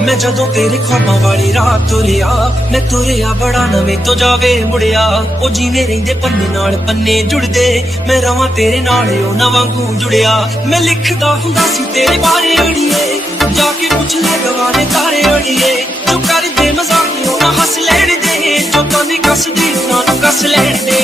ਮੈਂ ਜਦੋਂ ਤੇਰੇ ਖਾਬਾਂ ਵਾਲੀ ਰਾਤ ਤੁਰਿਆ ਮੈਂ ਤੁਰਿਆ ਬੜਾ ਨਵੇਂ ਤੋਂ ਜਾਵੇ ਮੁੜਿਆ। ਉਹ ਜਿਵੇਂ ਰਹਿੰਦੇ ਪੰਨੇ ਨਾਲ ਪੰਨੇ ਜੁੜਦੇ, ਮੈਂ ਰਵਾਂ ਤੇਰੇ ਨਾਲ ਉਹ ਵਾਂਗੂ ਜੁੜਿਆ। ਮੈਂ ਲਿਖਦਾ ਹੁੰਦਾ ਸੀ ਤੇਰੇ ਬਾਰੇ ਅੜੀਏ, ਜਾ ਕੇ ਪੁੱਛ ਲੈ ਗਵਾਨੇ ਤਾਰੇ ਅੜੀਏ। ਤੂੰ ਕਰਦੇ ਮਜ਼ਾਕ ਉਹ ਨਾ ਹੱਸ ਲੈਣ ਦੇ, ਜੋ ਕੰਨੀ ਕੱਸਦੀ, ਉਹਨਾਂ ਨੂੰ ਕੱਸ ਲੈਣ ਦੇ।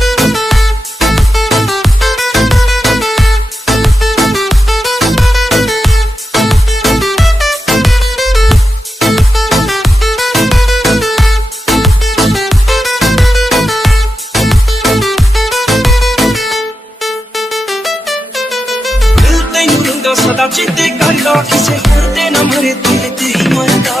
ਤੈਨੂੰ ਰੰਗਾ ਸਦਾ ਚੇਤੇ ਕਰਦਾ ਕਿਸੇ ਤੇ ਨਾ ਮਰੇ ਤੇਰੇ ਤੇ ਹੀ ਮਰਦਾ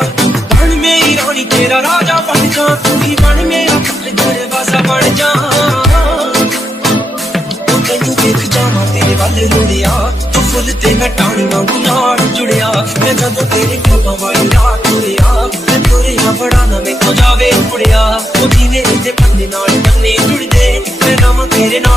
ਬਣ ਮੇਰੀ ਰਾਣੀ, ਤੇਰਾ ਰਾਜਾ ਬਣ ਜਾ, ਤੂੰ ਹੀ ਬਣ ਮੇਰਾ ਦਰਵਾਜ਼ਾ ਬਣ ਜਾ। ਤੈਨੂੰ ਦੇਖ ਜਾਵਾਂ, ਤੇਰੇ ਵੱਲ ਰੁੜਿਆ ਤੂੰ ਫੁੱਲ ਤੇ ਮੈਂ ਟਾਣੀ ਵਾਂਗੂ ਨਾਲ ਜੁੜਿਆ। ਮੈਂ ਜਦੋਂ ਤੇਰੇ ਕੋਲੋਂ ਵਾਲੀ ਰਾਤ ਤੁਰਿਆ, ਮੈਂ ਤੁਰਿਆ ਬੜਾ ਨਾ ਮੇਰੇ ਤੋਂ ਜਾਵੇ ਮੁੜਿਆ। ਉਹ ਜਿਵੇਂ ਇਹਦੇ ਪੰਨੇ ਨਾਲ ਪੰਨੇ ਜੁੜਦੇ, ਮੈਂ ਰਵਾਂ ਤੇਰੇ ਨਾਲ।